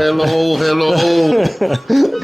Hello, hello.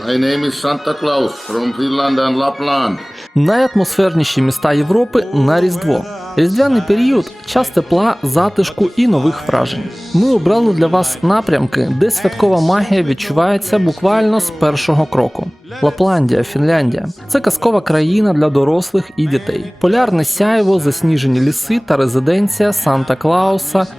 My name is Santa Claus from Finland and Lapland. Найатмосферніші міста Європи на Різдво. Різдвяний період час тепла, затишку і нових вражень. Ми обрали для вас напрямки, де святкова магія відчувається буквально з першого кроку. Лапландія, Фінляндія це казкова країна для дорослих і дітей. Полярне сяйво, засніжені ліси та резиденція Санта Клауса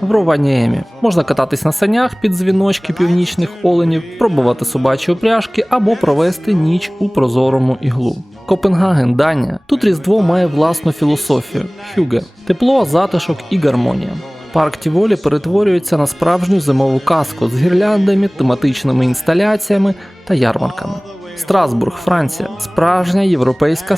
в Рованіємі. Можна кататись на санях під дзвіночки північних оленів, пробувати собачі опряжки або провести ніч у прозорому іглу. Копенгаген, Данія. Тут Різдво має власну філософію хюге, тепло, затишок і гармонія. Парк Тіволі перетворюється на справжню зимову казку з гірляндами, тематичними інсталяціями та ярмарками. Страсбург, Франція, справжня європейська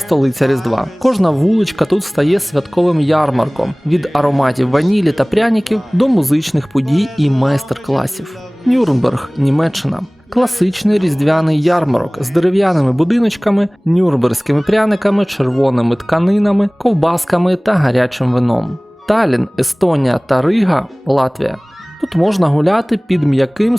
столиця Різдва. Кожна вуличка тут стає святковим ярмарком від ароматів ванілі та пряників до музичних подій і майстер-класів. Нюрнберг, Німеччина. Класичний різдвяний ярмарок з дерев'яними будиночками, нюрнберзькими пряниками, червоними тканинами, ковбасками та гарячим вином. Талін, Естонія та Рига, Латвія. Тут можна гуляти під м'яким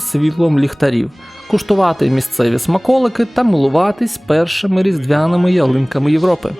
світлом ліхтарів, куштувати місцеві смаколики та милуватись першими різдвяними ялинками Європи.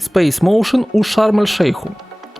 Space Motion у Шарм-ель-Шейху.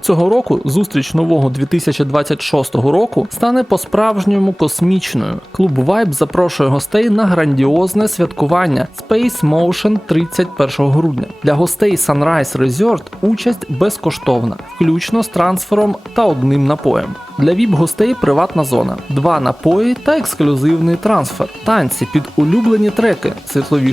Цього року зустріч нового 2026 року стане по-справжньому космічною. Клуб Vibe запрошує гостей на грандіозне святкування Space Motion 31 грудня. Для гостей Sunrise Resort участь безкоштовна, включно з трансфером та одним напоєм. Для віп-гостей приватна зона, два напої та ексклюзивний трансфер, танці під улюблені треки, світлові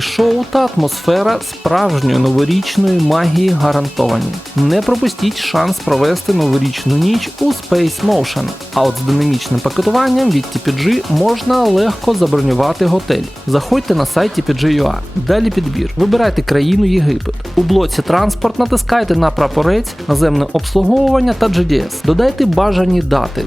шоу та атмосфера справжньої новорічної магії гарантовані. Не пропустіть шанс провести новорічну ніч у Space Motion. А от з динамічним пакетуванням від TPG можна легко забронювати готель. Заходьте на сайт TPG.ua. Далі підбір. Вибирайте країну Єгипет. У блоці транспорт натискайте на прапорець, наземне обслуговування та GDS. Додайте бажані дати,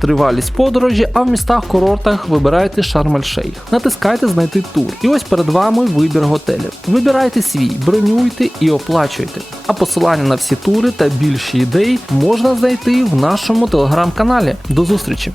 тривалість подорожі, а в містах-курортах вибирайте Шарм-ель-Шейх. Натискайте знайти тур. І ось перед вами вибір готелів. Вибирайте свій, бронюйте і оплачуйте. А посилання на всі тури та більші ідеї можна знайти в нашому телеграм-каналі. До зустрічі!